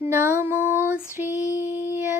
नमो श्रीयतिराजाय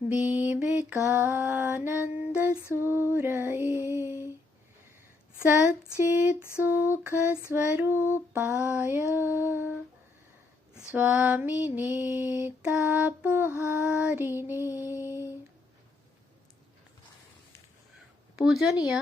विवेकानन्दसूरये सच्चित्सुखस्वरूपाय स्वामिने তাপহারিণে পূজনীয়া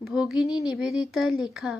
ভগিনী নিবেদিতার লেখা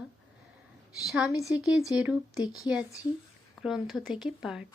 স্বামীজিকে যেরূপ দেখিয়াছি, গ্রন্থ থেকে পাঠ।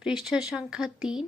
পৃষ্ঠা সংখ্যা তিন,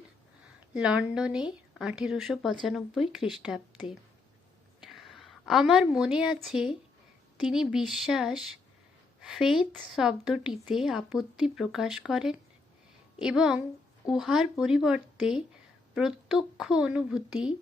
লন্ডনে আঠেরোশো পঁচানব্বই খ্রিস্টাব্দে। আমার মনে আছে, তিনি বিশ্বাস, ফেথ শব্দটিতে আপত্তি প্রকাশ করেন এবং উহার পরিবর্তে প্রত্যক্ষ অনুভূতি,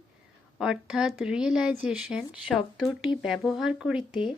অর্থাৎ রিয়েলাইজেশন শব্দটি ব্যবহার করিতে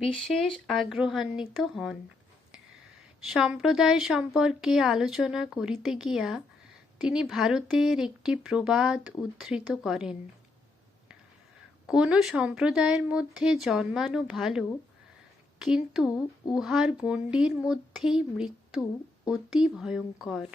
বিশেষ আগ্রহান্বিত হন। সম্প্রদায় সম্পর্কে আলোচনা করিতে গিয়া তিনি ভারতের একটি প্রবাদ উদ্ধৃত করেন। কোনো সম্প্রদায়ের মধ্যে জন্মানো ভালো, কিন্তু উহার গণ্ডির মধ্যেই মৃত্যু অতি ভয়ঙ্কর।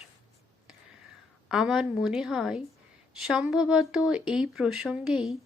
আমার মনে হয়, সম্ভবত এই প্রসঙ্গেই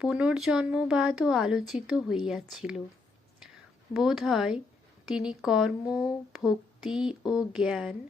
পুনর্জন্মবাদও আলোচিত হইয়াছিল। বোধ হয় তিনি কর্ম, ভক্তি ও জ্ঞান,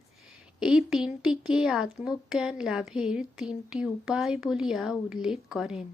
এই তিনটিকে আত্মজ্ঞান লাভের তিনটি উপায় বলিয়া উল্লেখ করেন।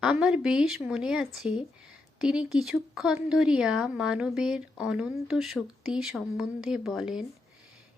আমার বেশ মনে আছে, তিনি কিছুক্ষণ ধরিয়া মানবের অনন্ত শক্তি সম্বন্ধে বলেন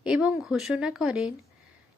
এবং ঘোষণা করেন,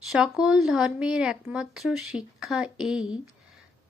সকল ধর্মের একমাত্র শিক্ষা এই,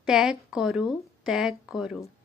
ত্যাগ করো ত্যাগ করো।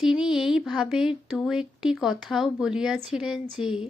তিনি এইভাবে দু একটি কথাও বলিয়াছিলেন যে,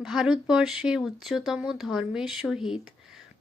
ভারতবর্ষে উচ্চতম ধর্মের সহিত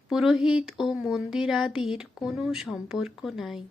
পুরোহিত ও মন্দিরাদির কোনো সম্পর্ক নাই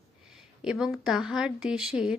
এবং তাহার দেশের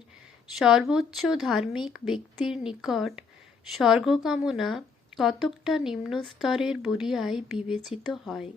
সর্বোচ্চ ধার্মিক ব্যক্তির নিকট স্বর্গকামনা কতকটা নিম্নস্তরের বলিয়াই বিবেচিত হয়।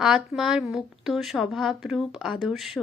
আত্মার মুক্ত স্বভাবরূপ আদর্শ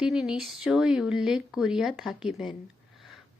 তিনি নিশ্চয়ই উল্লেখ করিয়া থাকিবেন।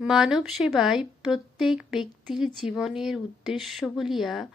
মানব সেবায় প্রত্যেক ব্যক্তির জীবনের উদ্দেশ্য বলিয়া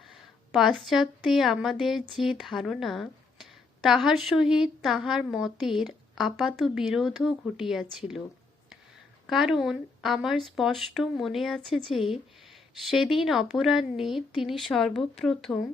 পাশ্চাত্যে আমাদের যে ধারণা, তাহার সহিত তাহার মতের আপাত বিরোধও ঘটিয়াছিল। কারণ আমার স্পষ্ট মনে আছে যে, সেদিন অপরাহ্নে তিনি সর্বপ্রথম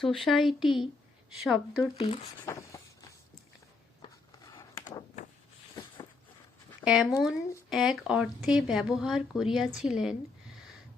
সোসাইটি শব্দটি এমন এক অর্থে ব্যবহার করিয়াছিলেন,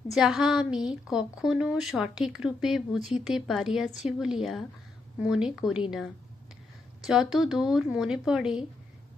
যাহা আমি কখনো সঠিক রূপে বুঝিতে পারিয়াছি বলিয়া মনে করি না। যত দূর মনে পড়ে,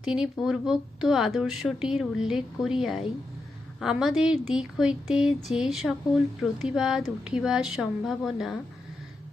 তিনি পূর্বোক্ত আদর্শটির উল্লেখ করিয়াই আমাদের দিক হইতে যে সকল প্রতিবাদ উঠিবার সম্ভাবনা,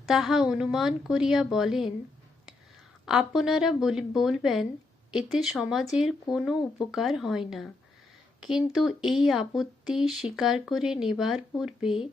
তাহা অনুমান করিয়া বলেন, আপনারা বলবেন এতে সমাজের কোনো উপকার হয় না। কিন্তু এই আপত্তি স্বীকার করে নেবার পূর্বে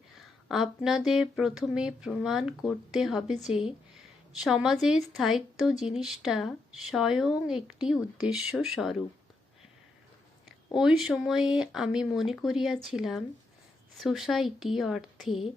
আপনাদের প্রথমে প্রমাণ করতে হবে যে সমাজের স্থায়িত্ব জিনিসটা স্বয়ং একটি উদ্দেশ্য স্বরূপ। ওই সময়ে আমি মনে করিয়াছিলাম, সোসাইটি অর্থে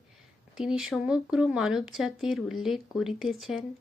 তিনি সমগ্র মানবজাতির উল্লেখ করিতেছেন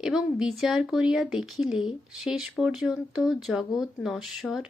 এবং বিচার করিয়া দেখিলে শেষ পর্যন্ত জগৎ নশ্বর।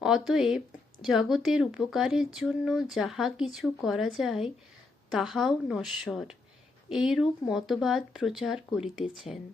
অতএব জগতের উপকারের জন্য যাহা কিছু করা যায়, তাহাও নশ্বর। এইরূপ মতবাদ প্রচার করিতেছেন।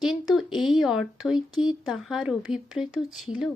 কিন্তু এই অর্থই কি তাহার অভিপ্রেত ছিল?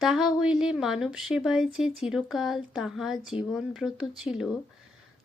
তাহা হইলে মানব সেবায় যে চিরকাল তাহার জীবনব্রত ছিল,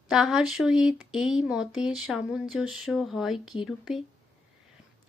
তাহার সহিত এই মতের সামঞ্জস্য হয় কিরূপে?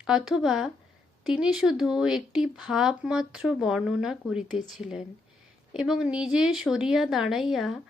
অথবা তিনি শুধু একটি ভাব মাত্র বর্ণনা করিতেছিলেন এবং নিজে সরিয়া দাঁড়াইয়া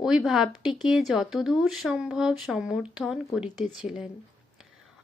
ওই ভাবটিকে যতদূর সম্ভব সমর্থন করিতেছিলেন।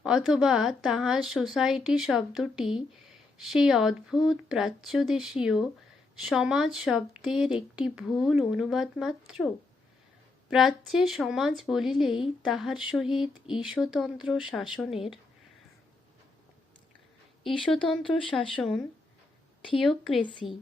অথবা তাহার সোসাইটি শব্দটি সেই অদ্ভুত প্রাচ্যদেশীয় সমাজ শব্দের একটি ভুল অনুবাদ মাত্র? প্রাচ্যে সমাজ বলিলেই তাহার সহিত ঈশতন্ত্র শাসনের ঈশতন্ত্র শাসন থিওক্রেসি,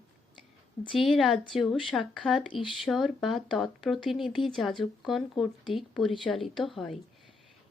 যে রাজ্য সাক্ষাৎ ঈশ্বর বা তৎপ্রতিনিধি যাজকগণ কর্তৃক পরিচালিত হয়।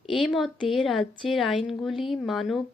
এ মতে রাজ্যের আইনগুলি মানব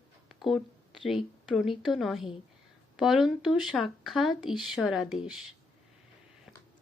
কর্তৃক প্রণীত নহে, পরন্তু সাক্ষাৎ ঈশ্বরাদেশ।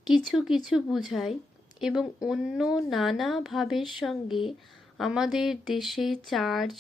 কিছু কিছু বুঝায় এবং অন্য নানা ভাবের সঙ্গে আমাদের দেশে চার্চ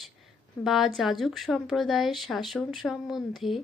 বা যাজক সম্প্রদায়ের শাসন সম্বন্ধে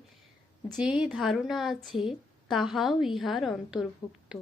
যে ধারণা আছে, তাহাও ইহার অন্তর্ভুক্ত।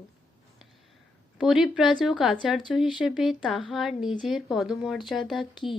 পরিব্রাজক আচার্য হিসেবে তাহার নিজের পদমর্যাদা কি,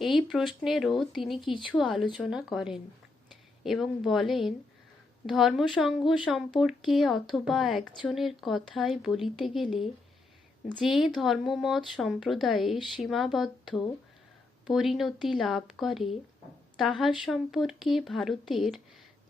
এই প্রশ্নেরও তিনি কিছু আলোচনা করেন এবং বলেন, ধর্মসংঘ সম্পর্কে অথবা একজনের কথায় বলিতে গেলে, যে ধর্মমত সম্প্রদায়ে সীমাবদ্ধ পরিণতি লাভ করে, তাহার সম্পর্কে ভারতের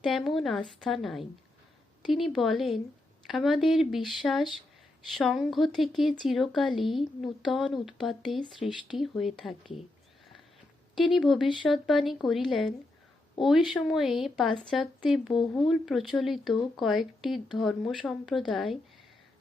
তেমন আস্থা নাই। তিনি বলেন, আমাদের বিশ্বাস সংঘ থেকে চিরকালই নূতন উৎপাতে সৃষ্টি হয়ে থাকে। তিনি ভবিষ্যৎবাণী করিলেন, ওই সময়ে পাশ্চাত্যে বহুল প্রচলিত কয়েকটি ধর্ম সম্প্রদায়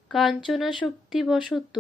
কাঞ্চনাশক্তিবশত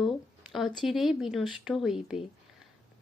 অচিরে বিনষ্ট হইবে।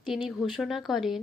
তিনি ঘোষণা করেন,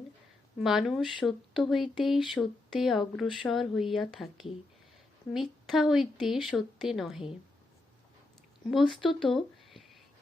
মানুষ সত্য হইতেই সত্যে অগ্রসর হইয়া থাকে, মিথ্যা হইতে সত্যে নহে। বস্তুত,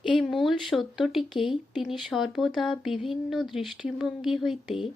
এই মূল সত্যটিকেই তিনি সর্বদা বিভিন্ন দৃষ্টিভঙ্গি হইতে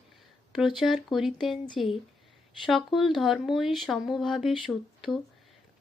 প্রচার করিতেন যে, সকল ধর্মই সমভাবে সত্য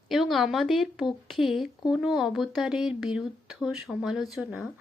এবং আমাদের পক্ষে কোনো অবতারের বিরুদ্ধ সমালোচনা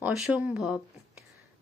অসম্ভব।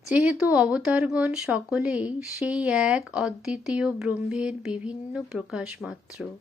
যেহেতু অবতারগণ সকলেই সেই এক অদ্বিতীয় ব্রহ্মের বিভিন্ন প্রকাশ মাত্র।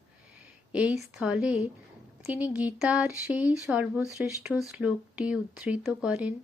এই স্থলে তিনি গীতার সেই সর্বশ্রেষ্ঠ শ্লোকটি উদ্ধৃত করেন,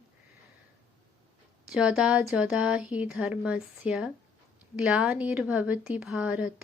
যদা যদা হি ধর্মস্য গ্লানির্ভবতি ভারত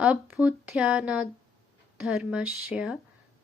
অভ্যুত্থান অভ্যুত্থানাধর্মস্য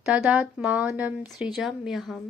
তদাত্মাनं সৃজাম্যহম,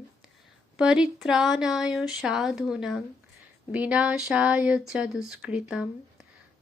পরিত্রাণায় সাধূনাং বিনাশায় চ দুষ্কৃতম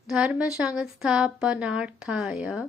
ধর্মসংস্থাপনার্থায়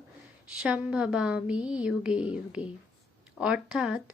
সম্ভবামি যুগে যুগে অর্থাৎ,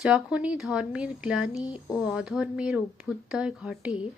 যখনই ধর্মের গ্লানি ও অধর্মের অভ্যুদয় ঘটে,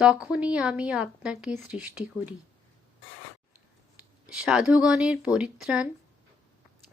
তখনই আমি আপনাকে সৃষ্টি করি। সাধুগণের পরিত্রাণ,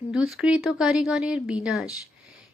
দুষ্কৃতকারীগণের বিনাশ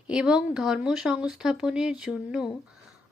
এবং ধর্ম সংস্থাপনের জন্য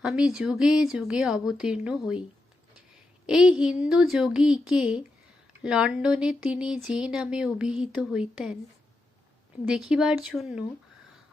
আমি যুগে যুগে অবতীর্ণ হই। এই হিন্দু যোগীকে লন্ডনে তিনি যে নামে অভিহিত হইতেন, দেখিবার জন্য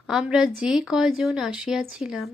আমরা যে কয়জন আসিয়াছিলাম,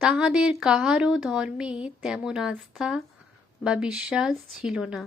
তাহাদের কাহারও ধর্মে তেমন আস্থা বা বিশ্বাস ছিল না।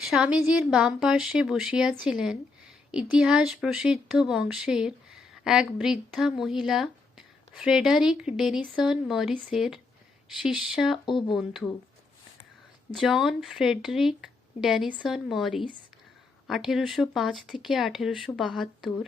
স্বামীজির বাম পার্শ্বে বসিয়াছিলেন ইতিহাস প্রসিদ্ধ বংশের এক বৃদ্ধা মহিলা ফ্রেডারিক ডেনিসন মরিসের শিষ্যা ও বন্ধু। জন ফ্রেডরিক ড্যানিসন মরিস আঠেরোশো পাঁচ থেকে আঠেরোশো বাহাত্তর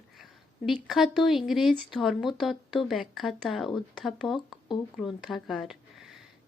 বিখ্যাত ইংরেজ ধর্মতত্ত্ব ব্যাখ্যাতা, অধ্যাপক ও গ্রন্থাগার।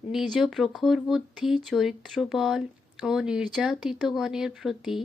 নিজ প্রখর বুদ্ধি, চরিত্রবল ও নির্যাতিতগণের প্রতি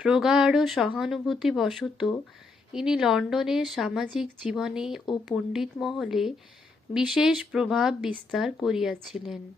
প্রগাঢ় সহানুভূতিবশত ইনি লন্ডনের সামাজিক জীবনে ও পণ্ডিত মহলে বিশেষ প্রভাব বিস্তার করিয়াছিলেন।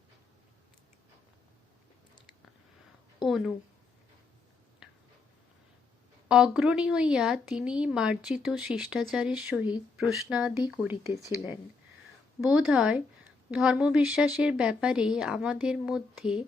অনু। অগ্রণী হইয়া তিনি মার্জিত শিষ্টাচারের সহিত প্রশ্নাদি করিতেছিলেন। বোধ হয় ধর্মবিশ্বাসের ব্যাপারে আমাদের মধ্যে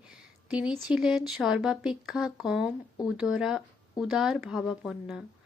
তিনি ছিলেন সর্বাপেক্ষা কম উদরা, উদার ভাবাপন্না।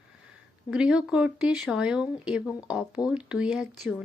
গৃহকর্ত্রী স্বয়ং এবং অপর দুই একজন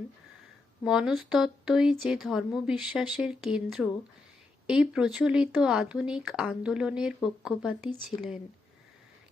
মনস্তত্ত্বই যে ধর্মবিশ্বাসের কেন্দ্র, এই প্রচলিত আধুনিক আন্দোলনের পক্ষপাতী ছিলেন।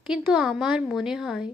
কিন্তু আমার মনে হয়,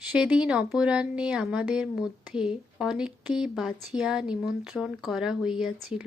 সেদিন অপরাহ্নে আমাদের মধ্যে অনেককেই বাছিয়া নিমন্ত্রণ করা হইয়াছিল।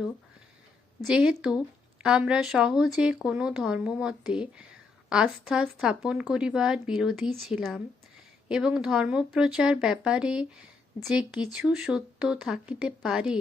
যেহেতু আমরা সহজে কোনো ধর্মমতে আস্থা স্থাপন করিবার বিরোধী ছিলাম এবং ধর্মপ্রচার ব্যাপারে যে কিছু সত্য থাকিতে পারে,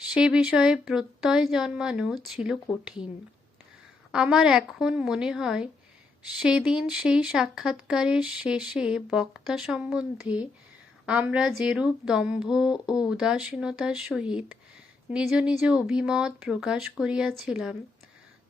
সে বিষয়ে প্রত্যয় জন্মানো ছিল কঠিন। আমার এখন মনে হয়, সেদিন সেই সাক্ষাৎকারের শেষে বক্তা সম্বন্ধে আমরা যেরূপ দম্ভ ও উদাসীনতার সহিত নিজ নিজ অভিমত প্রকাশ করিয়াছিলাম,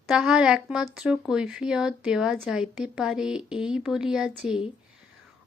তাহার একমাত্র কৈফিয়ত দেওয়া যাইতে পারে এই বলিয়া যে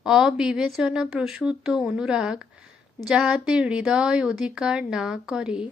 অবিবেচনা প্রসূত অনুরাগ যাহাতে হৃদয় অধিকার না করে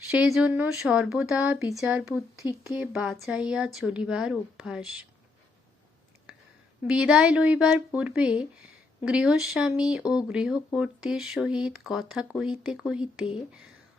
সেই জন্য সর্বদা বিচার বুদ্ধিকে বাঁচাইয়া চলিবার অভ্যাস। বিদায় লইবার পূর্বে গৃহস্বামী ও গৃহকর্ত্রীর সহিত কথা কহিতে কহিতে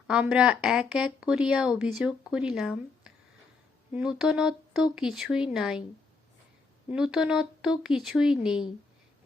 আমরা এক এক করিয়া অভিযোগ করিলাম, নূতনত্ব কিছুই নাই, নূতনত্ব কিছুই নেই।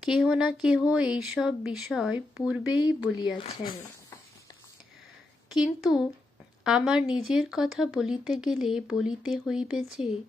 কেহ না কেহ এইসব বিষয় পূর্বেই বলিয়াছেন। কিন্তু আমার নিজের কথা বলিতে গেলে বলিতে হইবে যে,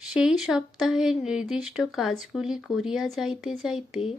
সেই সপ্তাহের নির্দিষ্ট কাজগুলি করিয়া যাইতে যাইতে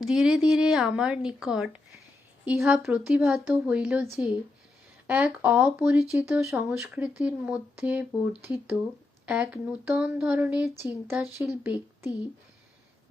ধীরে ধীরে আমার নিকট ইহা প্রতিভাত হইল যে, এক অপরিচিত সংস্কৃতির মধ্যে বর্ধিত এক নূতন ধরনের চিন্তাশীল ব্যক্তি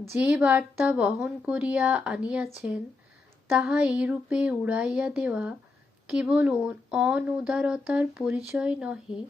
যে বার্তা বহন করিয়া আনিয়াছেন, তাহা এইরূপে উড়াইয়া দেওয়া কেবল অনুদারতার পরিচয় নহে,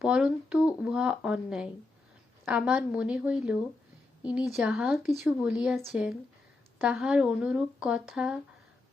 পরন্তু উহা অন্যায়। আমার মনে হইল, ইনি যাহা কিছু বলিয়াছেন, তাহার অনুরূপ কথা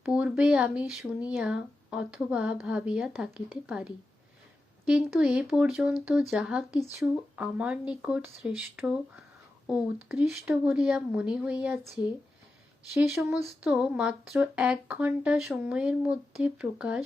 পূর্বে আমি শুনিয়া অথবা ভাবিয়া থাকিতে পারি। কিন্তু এ পর্যন্ত যাহা কিছু আমার নিকট শ্রেষ্ঠ ও উৎকৃষ্ট বলিয়া মনে হইয়াছে, সে সমস্ত মাত্র এক ঘণ্টা সময়ের মধ্যে প্রকাশ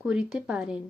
করিতে পারেন।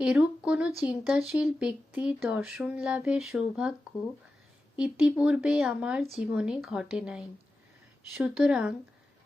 এরূপ কোনো চিন্তাশীল ব্যক্তির দর্শন লাভের সৌভাগ্য ইতিপূর্বে আমার জীবনে ঘটে নাই। সুতরাং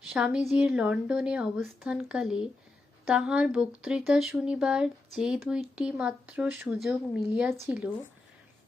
স্বামীজির লন্ডনে অবস্থানকালে তাহার বক্তৃতা শুনিবার যে দুইটি মাত্র সুযোগ মিলিয়াছিল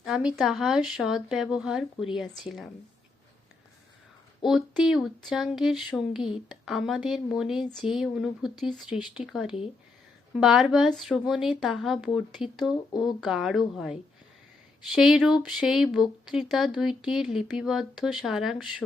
আমি তাহার সদ্ব্যবহার করিয়াছিলাম। অতি উচ্চাঙ্গের সংগীত আমাদের মনে যে অনুভূতি সৃষ্টি করে, বারবার শ্রবণে তাহা বর্ধিত ও গাঢ় হয়। সেই রূপ সেই বক্তৃতা দুইটির লিপিবদ্ধ সারাংশ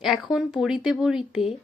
এখন পড়িতে পড়িতে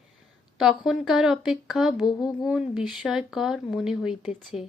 তখনকার অপেক্ষা বহুগুণ বিস্ময়কর মনে হইতেছে।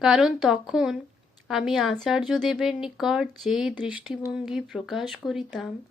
কারণ তখন আমি আচার্যদেবের নিকট যে দৃষ্টিভঙ্গি প্রকাশ করিতাম,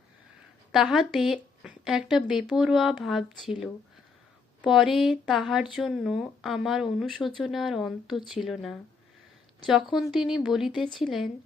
তাহাতে একটা বেপরোয়া ভাব ছিল। পরে তাহার জন্য আমার অনুশোচনার অন্ত ছিল না। যখন তিনি বলিতেছিলেন,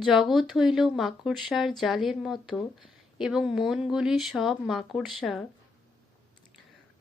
জগৎ হইল মাকড়সার জালের মতো এবং মনগুলি সব মাকড়সা।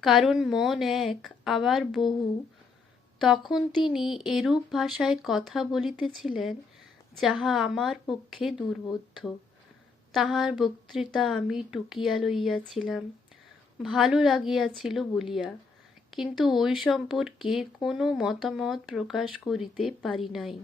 কারণ মন এক, আবার বহু তখন তিনি এরূপ ভাষায় কথা বলিতেছিলেন, যাহা আমার পক্ষে দুর্বোধ্য। তাহার বক্তৃতা আমি টুকিয়া লইয়াছিলাম, ভালো লাগিয়াছিল বলিয়া, কিন্তু ওই সম্পর্কে কোনো মতামত প্রকাশ করিতে পারি নাই।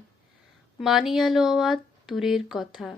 মানিয়া লওয়া দূরের কথা।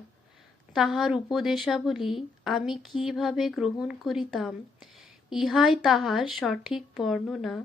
তাহার উপদেশাবলী আমি কীভাবে গ্রহণ করিতাম, ইহাই তাহার সঠিক বর্ণনা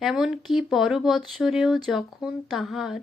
এমনকি পরবৎসরেও যখন তাহার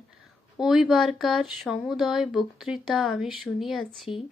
ওই বারকার সমুদয় বক্তৃতা আমি শুনিয়াছি,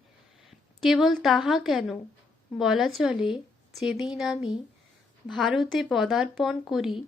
কেবল তাহা কেন? বলা চলে, যেদিন আমি ভারতে পদার্পণ করি,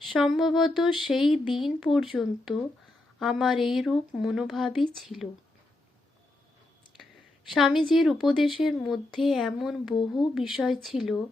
সম্ভবত সেই দিন পর্যন্ত আমার এইরূপ মনোভাবই ছিল। স্বামীজির উপদেশের মধ্যে এমন বহু বিষয় ছিল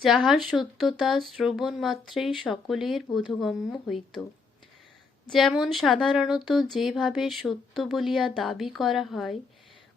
যাহার সত্যতা শ্রবণ মাত্রেই সকলের বোধগম্য হইত। যেমন সাধারণত যেভাবে সত্য বলিয়া দাবি করা হয়,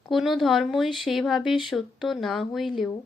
কোনো ধর্মই সেভাবে সত্য না হইলেও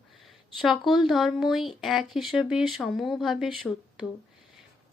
সকল ধর্মই এক হিসাবে সমভাবে সত্য।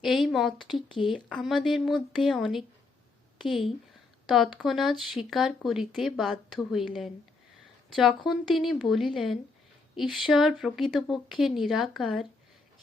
এই মতটিকে আমাদের মধ্যে অনেকেই তৎক্ষণাৎ স্বীকার করিতে বাধ্য হইলেন। যখন তিনি বলিলেন ঈশ্বর প্রকৃতপক্ষে নিরাকার,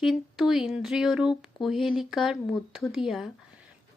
কিন্তু ইন্দ্রিয়রূপ কুহেলিকার মধ্য দিয়া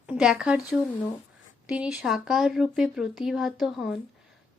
দেখার জন্য তিনি সাকার রূপে প্রতিভাত হন,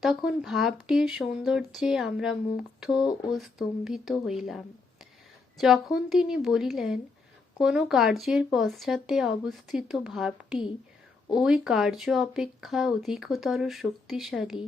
তখন ভাবটির সৌন্দর্যে আমরা মুগ্ধ ও স্তম্ভিত হইলাম। যখন তিনি বলিলেন, কোনো কার্যের পশ্চাতে অবস্থিত ভাবটি ওই কার্য অপেক্ষা অধিকতর শক্তিশালী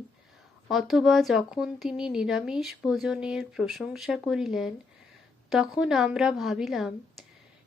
অথবা যখন তিনি নিরামিষ ভোজনের প্রশংসা করিলেন, তখন আমরা ভাবিলাম,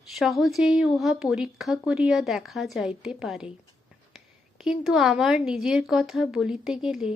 সহজেই উহা পরীক্ষা করিয়া দেখা যাইতে পারে। কিন্তু আমার নিজের কথা বলিতে গেলে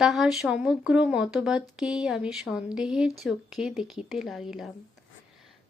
তাহার সমগ্র মতবাদকেই আমি সন্দেহের চক্ষে দেখিতে লাগিলাম।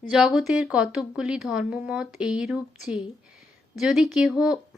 জগতের কতকগুলি ধর্মমত এইরূপ যে, যদি কেহ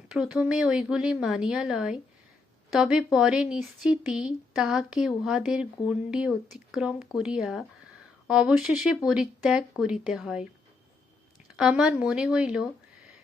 প্রথমে ওইগুলি মানিয়া লয় তবে পরে নিশ্চিতই তাহাকে উহাদের গণ্ডি অতিক্রম করিয়া অবশেষে পরিত্যাগ করিতে হয়। আমার মনে হইল,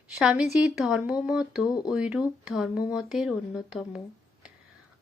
স্বামীজির ধর্মমত ঐরূপ ধর্মমতের অন্যতম।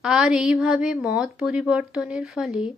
আর এইভাবে মত পরিবর্তনের ফলে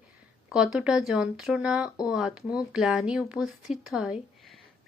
কতটা যন্ত্রণা ও আত্মগ্লানি উপস্থিত হয়,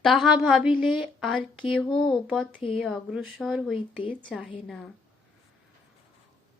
তাহা ভাবিলে আর কেহ ও পথে অগ্রসর হইতে চাহে না।